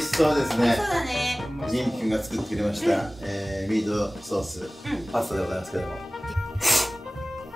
味しそうですね。そうだね。リンくんが作ってくれました、えー、ミートソース、うん。パスタでございますけども。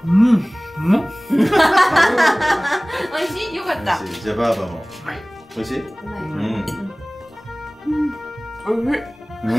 うん。うん。美味しい？よかった。じゃあバーバも。はい。美味しい？ううまいうん。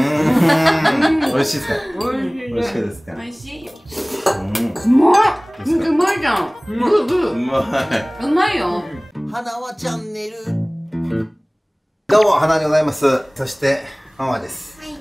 おいしいうん。美味しいですか？美味しいですか？美味しいうん。うまい。うまいじゃんうまい。ーうまいよ。花はチャンネルどうも花でございます。そしてママです。はい。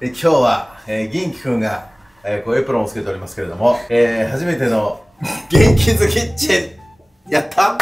え今日は、えー、元気くんが、えー、こうエプロンをつけておりますけれども、えー、初めての元気ズキッチンやった？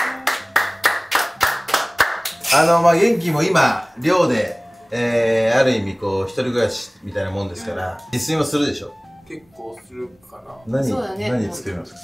あのまあ元気も今寮でえー、ある意味こう一人暮らしみたいなもんですから自炊もするでしょ？結構するかな。何ね。何作りますか？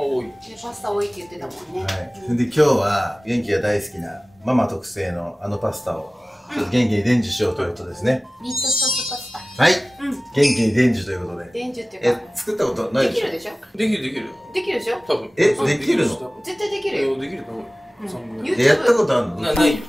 多い。でパスタ多いって言ってたもんね。はい、で今日は元気が大好きなママ特製のあのパスタを元気に伝授しようということですね。ミートソースパスタ。はい。うん。元気に伝授ということで。伝授っていうえか作ったことないでしょ？できるでしょ？できるできるできるでしょ？多分。えうんできるの？絶対できいるよ。やできると思う。うん。やったことあるの？なないよ。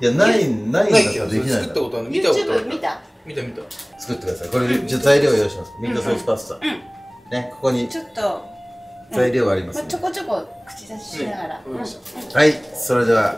いやないないんだったできないんだ作ったことある見たことあ YouTube 見るた？見た見た。作ってください。これじゃあ材料用意します。ミートソースパスタ。うん。ねここに。ちょっと材料がありまますあねちょこちょこ口出ししながら。うんわかりましはい。それでは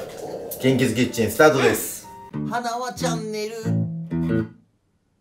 元気ズキッチンスタートです。花はチャンネル。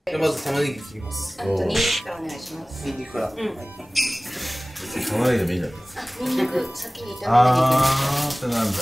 じゃあまず玉ねぎ切ります。あとニンニクからお願いします。ニンニクから。うん。玉ねぎでもいいんだけどニンニク先に炒めなきゃいけないあーそれなんだ。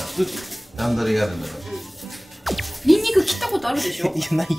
段取りがあるんだよニンニク切ったことあるでしょ？いやないよ。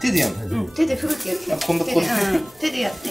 手でやんの？うん。手でふるってやって。あこんな手で。こんなうん手でやって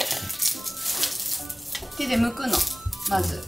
手で剥くの。まず。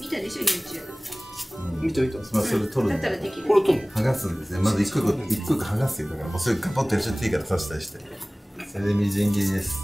見たでしょ YouTube 見た見た。まあそれ取るだったらできる。これとも剥がすんですね。まず一個一個一個一個剥がすよ。だからもうそれガポッとやっちゃっていいから刺したりして。それでみじん切りです。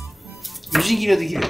みじん切りはできる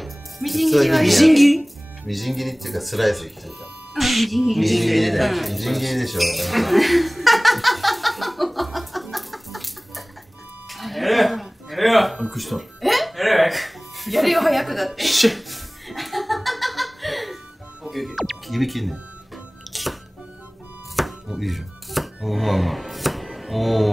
みじん切りはみみじん切り？みじん切りっていうかスライスみじん切り。みじん切りだようん。みじん切りでしょ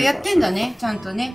やってんだねちゃんとね。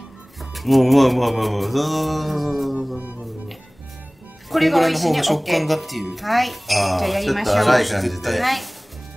もううまいうまいうまいうまいそうそうそうそうこれが美味しいね食感がっていう。はい。じゃあやりましょう。ちょっと粗い感じで。はい。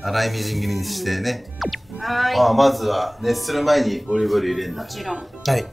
粗いみじん切りにしてね、はあまずは熱する前にオリーブオイル入れるんだ。いもちろん。はい。はい。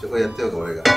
ちょこれやってよか俺が。じゃ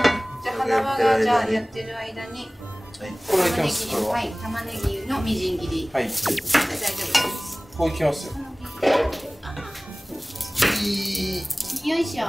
あ花輪がじゃあやってる間にはいこれはいきます。はい玉ねぎのみじん切り。はい。大丈夫ですこういきますよよいしょ。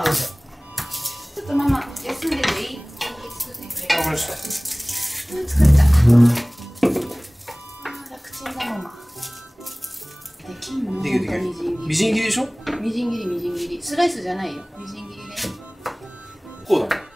ちょっとママ休んでていい？わかりました。うん作った楽ちんだママ。できんの？できるできる。みじん切り。みじん切りでしょ？みじん切りみじん切り。スライスじゃないよ。みじん切りでこうだ。あ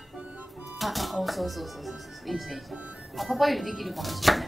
あおそうそうそうそうそう。いいじゃんいいじゃん。あパパよりできるかもしれない。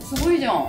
すごいじゃん。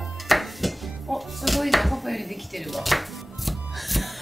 おすごいじゃん。パパよりできてるわ。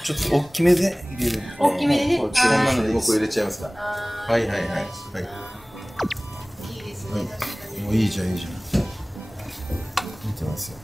ちょっと大きめで入れる。大きめでね？こっちこんなのでいいですもうこれ入れちゃいますか。はいはいはいはい。いいですね、はい。もういいじゃんいいじゃん。見てますよ。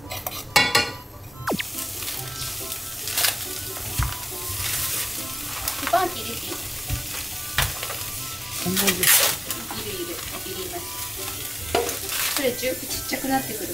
パーティーですよこんなにいるいるいりますそれちっちゃくなってくるか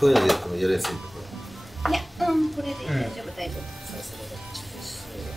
こういうのでやってもやりやすいとこらいやうんこれで大丈夫大丈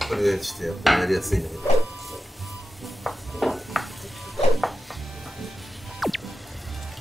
夫、これでちょっとやっぱりやりやすいんだけど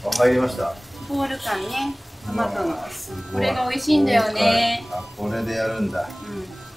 あ入りましたボール感ねトマトのこれが美味しいんだよねあこれでやるんだ。うん。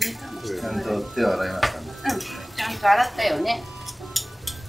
ちゃないんと手を洗いましたね。うん。ちゃんと洗ったよね。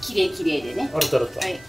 きれいきれいでね。あるたるた。はい。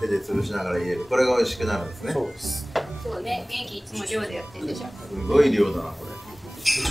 手で潰しながら入れる。これが美味しくなるんですね。そうです。そうね。元気いつも量でやってるでしょ。すごい量だなこれ。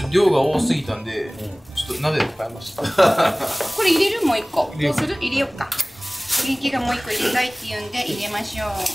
量が多すぎたんで、ちょっと鍋で変えました。これ入れるもう一個。どうする？入れよっか。元気がもう一個入れたいって言うんで入れましょう。はい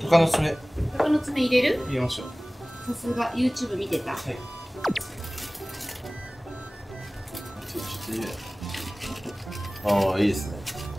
他の爪他の爪入れる？入れましょうさすが YouTube 見てたはいああ、いいですね。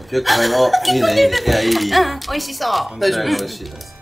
結構入ろう。いいね、いいね。いや、いい。いいうん美味しそうは本当に美味しいです。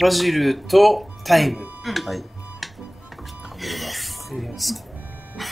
バジルとタイム。はい。入れます。入れますか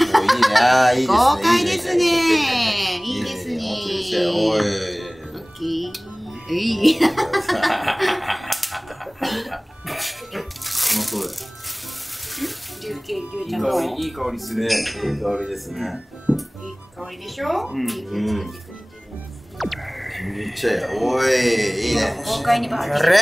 おいいね。ああ、いいですね。豪快ですねいいですねいいですねおい。オッケーいい。うそうです。いい香り、いい香りする。いい香りですね。いい香りでしょ、うん。いい香り作ってくれてるん。ですめっちゃや。おい、いいね。豪快にバーあれ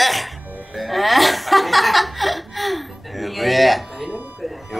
やべえ。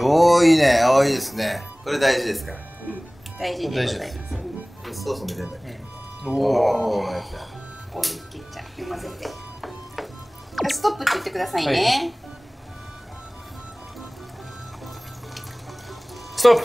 おいいね。おいいですね。これ大事ですか。うん。大事でございますソースも入れん。だっけ。おおー。ここにケチャップ混ぜてストップって言ってくださいね、ストップ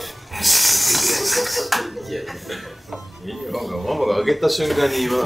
いやいや。なんかママが揚げた瞬間に今。う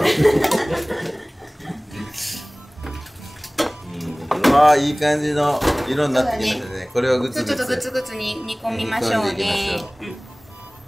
ん、ああいい感じの色になってきましたね。これをグツグツ。ちょっとグツグツに煮込みましょうねき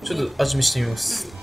ましょちょっと味見してみます。これ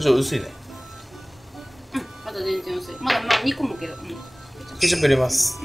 ちょっと薄いね。うんまだ全然薄いまだまあ煮込むけど、うん、いっケチャップ入れます。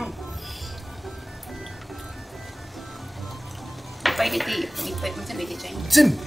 ぱい入れていい？よいっぱい全部入れちゃいます全部？うん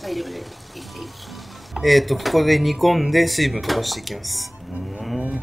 大丈夫です入れていいえっ、ー、と、ここで煮込んで水分飛ばしていきます。うん。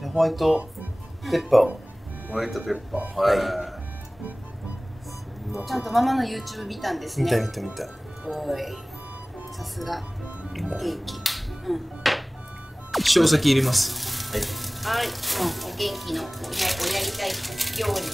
でホワイトペッパーを。ホワイトペッパー。はいはちゃんとママの YouTube 見たんです見たね見た見た。おいさすが。元気。うん。塩先入れます。はい、うん、お元気のおやおやりたいように。い。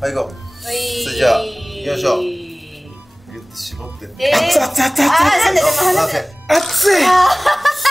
はい、行こはい。それじゃあよいしょう。ギュッて絞って。で熱々熱々。あーなんででも話せ熱い。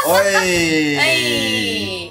おい。はい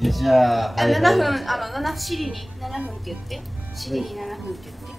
よっしゃあ、7分、あの、7、シリに7分って言って。シリに7分って言って。も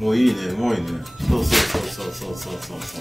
ういいね、うまいね。そうそうそうそうそうそうそ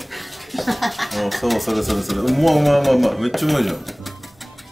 う。もうそうそれそれそれ。うまいうまいうまいうまい。めっちゃうまいじゃん。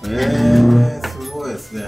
えー、すごいですね。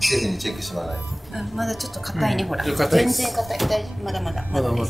シェフにチェックしてもらわない？うん、まだちょっと硬いね、ほら。ちょっと硬いです全然硬い。大丈夫、まだまだ。まだまだ。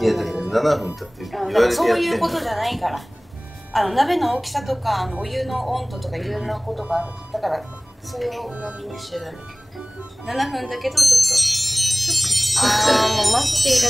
いや、だって7分経って言われてやってんいうことじゃないから。あの鍋の大きさとか、あのお湯の温度とかいろんなことがある。だから、それを鵜呑みにしちゃダメ。7分だけど、ちょっと。ああ、もうマジでイラ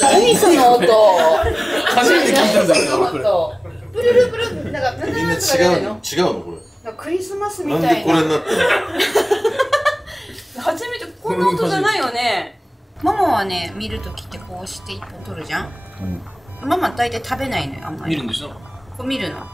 何その音。初めて聞いたん。だけど何その音。ブルルブル、なん。か、みん。な違とか出るのうの違うのこなん。かクリスマス。みたいななん。でこれにな。ってる初めてこん。な音じゃないよね。ママはね、見るときってこうして一本取るじゃん。うん。ママ大体食べないのよ、あん。まり。見るん。でしょこう見るの。こ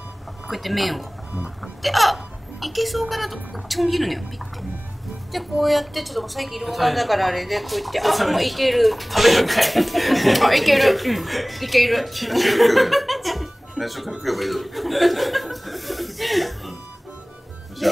うやって麺を。うん。で、あいけそうかなとこうちょん。切るのよ、ピッて。で、こうやって、ちょっと最近老眼だからあれで、こうやって、あ、もういける。食べるんかいあ、いける。うん、いける。最初から食えばいいだろ。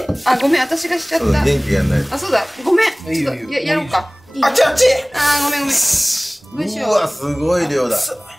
うあ、あ、ごめん、私がしちゃった。元気やんないと。あ、そうだ、ごめん。いいよいいよちょっとややろうか。いいねあっちあっちあー、ごめんごめん。どうわ、すごい量だ。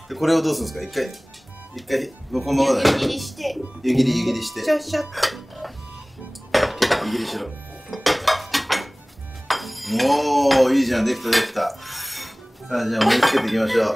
で、これをどうするんですか？一回、一回、このままだ湯切りして、湯切り湯切りして。シャッシャッ。湯切りしろ。おー、いいじゃん、できたできた。さあ、じゃあ盛り付けていきましょ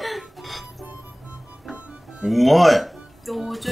う。うまい。上手。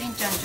りんちゃん上手。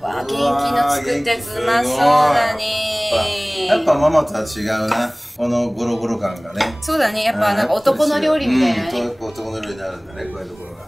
わあ、元気の作ったやつうまそうだねやっぱママとは違うな。このゴロゴロ感がね。そうだね、やっぱなんか男の料理みたいなうん、やね。っぱ男の料理になるんだね、こういうところが。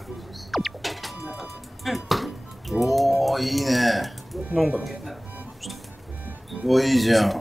うん。おー、いいね。なんかおいいじゃん。は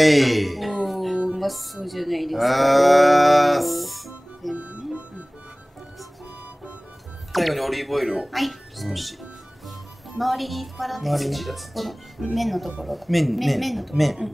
い。おー、うまそうじゃないですか。あーす。全部ね。最後にオリーブオイルをうんはい。少し。周りにパラッ周りにこの麺のところが。麺麺麺のところ。麺うんうん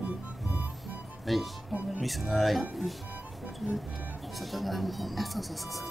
はい。ほぐれはい。外側の方あそうそうそうそう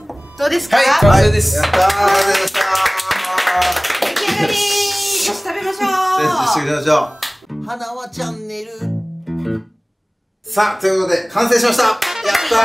上手上手どうですか？はい完成ですやったーありがとうございました出来上がり。よし食べましょう。いきましょう花はチャンネル。さあということで完成しました。やった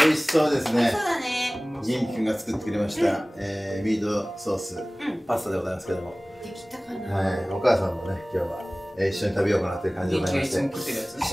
ー。美味しそうですね。そうだね。元気くんが作ってくれました、えー、ミートソース、んパスタでございますけども。できたかな、はい、お母さんもね、今日は、えー一緒に食べようかなという感じでございまして。え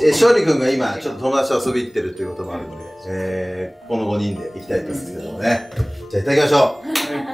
ー、勝利君が今、ちょっと友達と遊び行ってるということもあるので、えー、この5人で行きたいと思うんですけどもね。じゃあ、いただきましょう。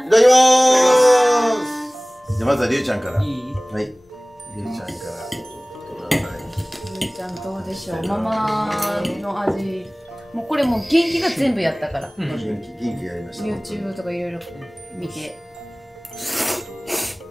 いただきまーす。じゃあ、まずはりゅうちゃんから。はい？い。い。りゅうちゃんから。くださいゆうちゃんどうでしょう？ママの味。もうこれもう元気が全部やったから。うん。元気、元気やりました。YouTube とかいろいろ見て。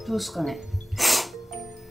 どうですかね？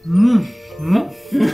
うん。うん。美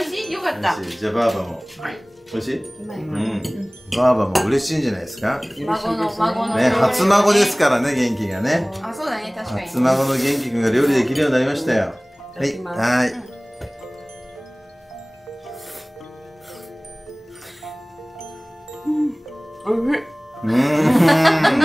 味しい？よかった。じゃあ、ばあばも。はい美味しい？うん。ばあばも嬉しいんじゃないですか？孫の孫のね、初孫ですからね、元気がね。あそうだね確かに。初孫の元気くんが料理できるようになりましたよ。はい、ただきます。はい。うー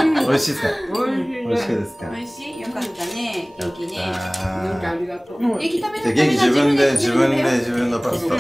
ん、美味しいですか？美味しいですか？美味しい。よかったね元気ね。あーりがとう。元気食べ元気自分で自分で自分自分のパスタ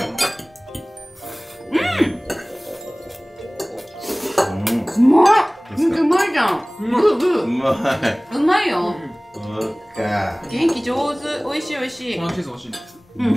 うまい。ーうまいよそうか。元気上手美味しい美味しいこのチーズ欲しいねうん。いい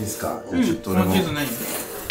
ですか？じゃあちょっと俺も。いこのチーズないんだ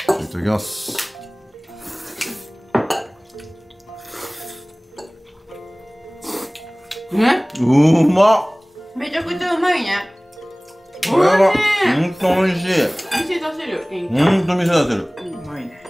ただきます。ね？うまっ。めちゃくちゃうまいねこれは美本当美味しい。店出せる本当店出せる。うまいね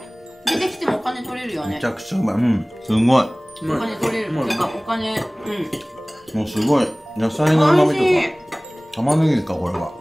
出てきてもお金取れるよねめちゃくちゃうまい。うん。すごい。うお金取れるうまいてかお金うんもうすごい。野菜の旨味とか。玉ねぎか、これは。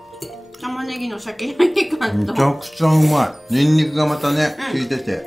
玉ねぎのシャキシャキ感とめちゃくちゃうまい。ニンニクがまたね、うん効いてて。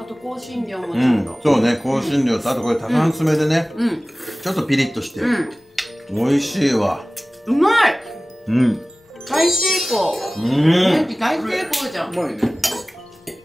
あと香辛料もうんちゃんと。そうね、香辛料と、あとこれ高半爪でね、うんちょっとピリッとして。うん美味しいわ。うまいうん。大成功う元ん。気大成功じゃんうまいね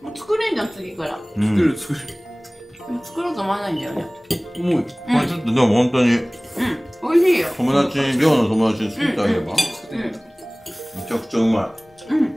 もう作れんじゃん次からう作ん。る作るでも作ろうと思わないんだよね。重いこれちょっとでも本当に、うん。美味しいよ。友達、寮の友達に作ってあげれば、め作ってみるちゃくちゃうまうん。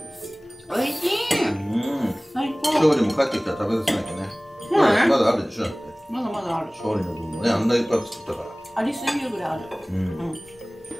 美味しい。い。うん。最高。勝利も帰ってきたら食べさせなきゃね。そうだね。まだあるでしょだって。まだまだある。勝利の分もね、あんないっぱい作ったから。ありすぎるぐらいある。うん。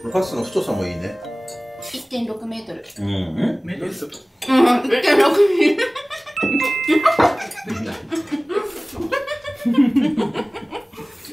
うん。パスタの太さもいいね。1.6メートル。うん。メロンとうん。1.6メートル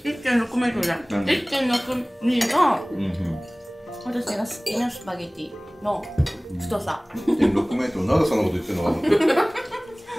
1.6メートルだなんで？1.6ミリが。私が好きなスパゲティの太さ1.6メートル、長さのこと言ってるのか。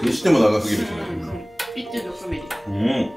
にしても長すぎるしね。1.6ミリうん。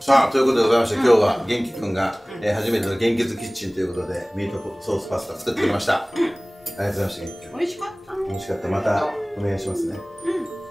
さあ、ということでございまして、今日は元気くんが、えー初めての元気キッチンということで、ミートソースパスタ作ってくれました。ありがとうございました、元気くん。美味しかった美味しかった。またお願いしますね。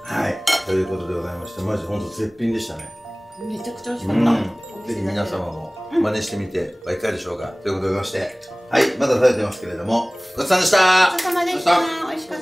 はい。ということでございまして、マジ本当絶品でしたね。めちゃくちゃ美味しうん。かっぜひ皆様も真似してみてはいかがでしょうか。ということでございまして、はい。まだ食べてますけれども、ごちそうさまでした。た。お疲れ様でした。美味しかっ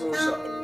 た